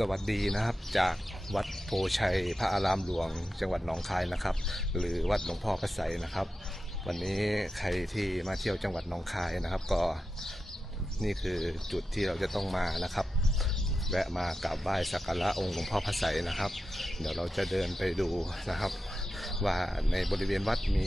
สวัสดีนะครับจากวัดโพชัยพระอารามหลวง จังหวัดหนองคายนะครับ หรือวัดหลวงพ่อพระไสยนะครับ วันนี้ใครที่มาเที่ยวจังหวัดหนองคายนะครับ ก็นี่คือจุดที่เราจะต้องมานะครับ แวะมากราบไหว้สักการะองค์หลวงพ่อพระไสยนะครับ เดี๋ยวเราจะเดินไปดูนะครับ ว่าในบริเวณวัดมี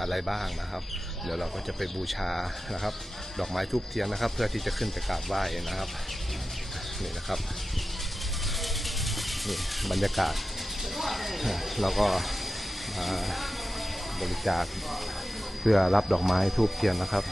อะไรบ้างนะครับ เดี๋ยวเราก็จะไปบูชานะครับ ดอกไม้ทูบเทียนนะครับ เพื่อที่จะขึ้นไปกราบไหว้นะครับนี่นะครับ นี่บรรยากาศเราก็มาบริจาคเพื่อรับดอกไม้ทูบเทียนนะครับ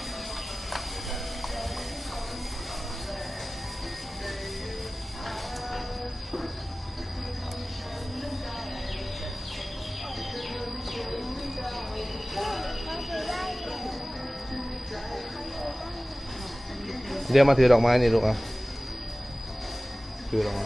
เดี๋ยวมาถือดอกไม้นี่ลูกอะถือดอกไม้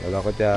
อืมเดี๋ยวเราก็จะ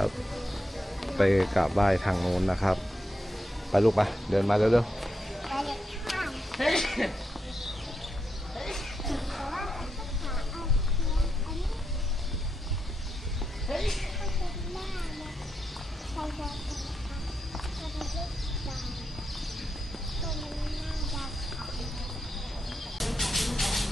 ไปกราบไหว้ทางโน้นนะครับ ไปลูกไปเดินมาเร็วๆ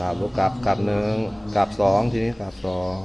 กราบลูกกราบกราบหนึ่งกราบสองทีนี้กราบสอง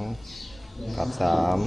กราบสาม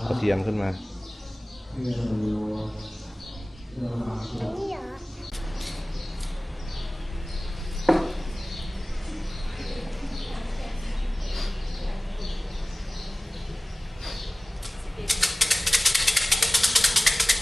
เอาเทียนขึ้นมา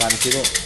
ปันสิลูกอัน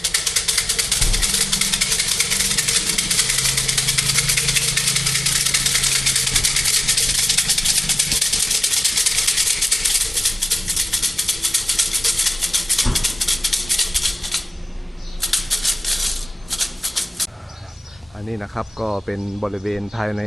นี้นะครับ ก็เป็นบริเวณภายใน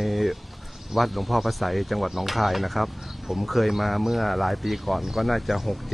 วัดหลวงพ่อพระไสยจังหวัดหนองคายนะครับ ผมเคยมาเมื่อหลายปีก่อนก็น่าจะ 6 7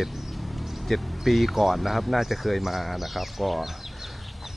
7 ปีก่อนนะครับ น่าจะเคยมานะครับ ก็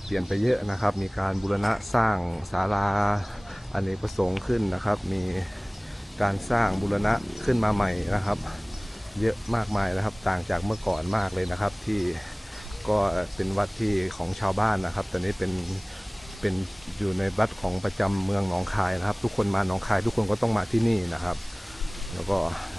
เปลี่ยนไปเยอะนะครับ มีการบูรณะสร้างศาลาอเนกประสงค์ขึ้นนะครับ มีการสร้างบูรณะขึ้นมาใหม่นะครับ เยอะมากมายนะครับ ต่างจากเมื่อก่อนมากเลยนะครับ ที่ก็เป็นวัดที่ของชาวบ้านนะครับตอนนี้เป็น เป็นอยู่ในวัดของประจำเมืองหนองคายนะครับ ทุกคนมาหนองคาย ทุกคนก็ต้องมาที่นี่นะครับ แล้วก็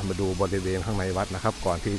มาดูบริเวณข้างในวัดนะครับ ก่อนที่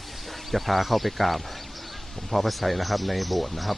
จะพาเข้าไปกราบหลวงพ่อพระไสยนะครับ ในโบสถ์นะครับ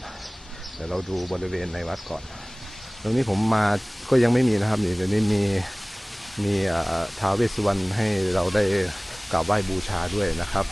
เดี๋ยวเราดูบริเวณในวัดก่อน ตรงนี้ผมมาก็ยังไม่มีนะครับนี่เดี๋ยวนี้มีมีอ่อท้าวเวสสุวรรณให้เราได้กราบไหว้บูชาด้วยนะครับ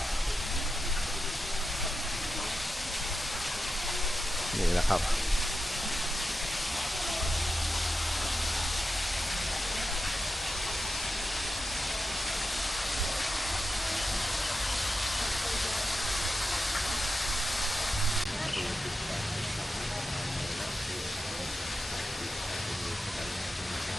นี่นะครับ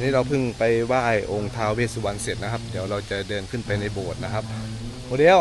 นี่เราเพิ่งไปไหว้องค์ท้าวเวสสุวรรณเสร็จนะครับ เดี๋ยวเราจะเดินขึ้นไปในโบสถ์นะครับโมเดล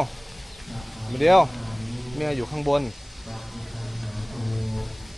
โมเดลเมียอยู่ข้างบน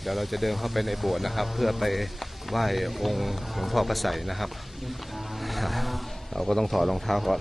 เดี๋ยวเราจะเดินเข้าไปในโบสถ์นะครับ เพื่อไปไหว้องค์หลวงพ่อพระไสยนะครับ เราก็ต้องถอดรองเท้าก่อน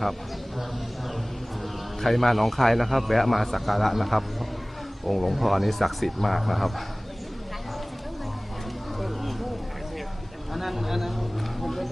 ครับ ใครมาหนองคายนะครับ แวะมาสักการะนะครับ องค์หลวงพ่อนี้ศักดิ์สิทธิ์มากนะครับ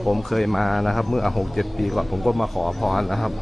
ผมเคยมานะครับ เมื่อหกเจ็ดปีก่อนผมก็มาขอพรนะครับ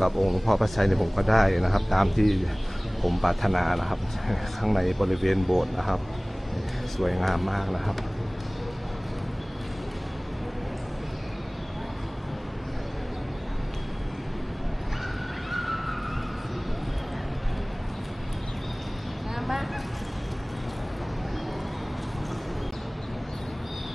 กับองค์พ่อพระชัยเนี่ยผมก็ได้นะครับ ตามที่ผมปรารถนานะครับ ข้างในบริเวณโบสถ์นะครับ สวยงามมากนะครับ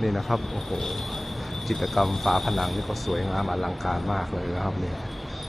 นี่นะครับโอ้โหจิตรกรรมฝาผนังนี่ก็สวยงามอลังการมากเลยนะครับเนี่ย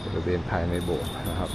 บริเวณภายในโบสถ์นะครับ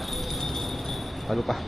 ไปลูกปะ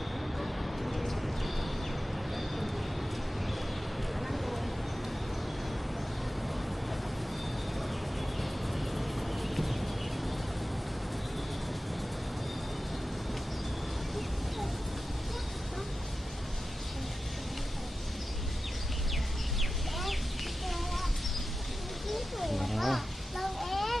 อ๋อ เราเอง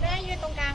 แม่ ยืนตรงกลาง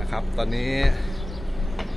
นะครับ ตอนนี้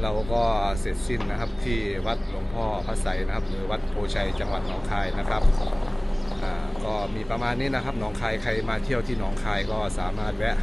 เราก็เสร็จสิ้นนะครับที่วัดหลวงพ่อพระไสนะครับหรือวัดโพชัยจังหวัดหนองคายนะครับ ก็มีประมาณนี้นะครับหนองคายใครมาเที่ยวที่หนองคายก็สามารถแวะ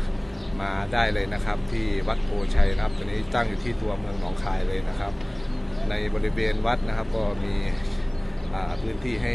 มาได้เลยนะครับ ที่วัดโพชัยนะครับตัวนี้ตั้งอยู่ที่ตัวเมืองหนองคายเลยนะครับ ในบริเวณวัดนะครับก็มีพื้นที่ให้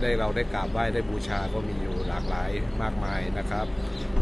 ได้เราได้กราบไหว้ได้บูชาก็มีอยู่หลากหลายมากมายนะครับ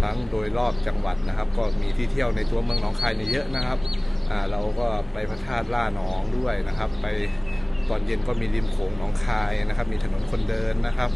ทั้งโดยรอบจังหวัดนะครับ ก็มีที่เที่ยวในตัวเมืองหนองคายเนี่ยเยอะนะครับเราก็ไปพระธาตุล่าหนองด้วยนะครับ ไป ตอนเย็นก็มีริมโขงหนองคายนะครับ มีถนนคนเดินนะครับ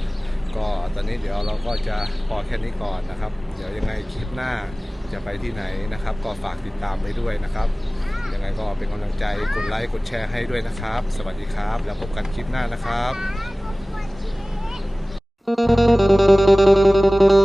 ก็ตอนนี้เดี๋ยวเราก็จะพอแค่นี้ก่อนนะครับ เดี๋ยวยังไงคลิปหน้าจะไปที่ไหนนะครับ ก็ฝากติดตามไปด้วยนะครับยังไงก็เป็นกำลังใจกดไลค์กดแชร์ให้ด้วยนะครับ สวัสดีครับ แล้วพบกันคลิปหน้านะครั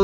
บ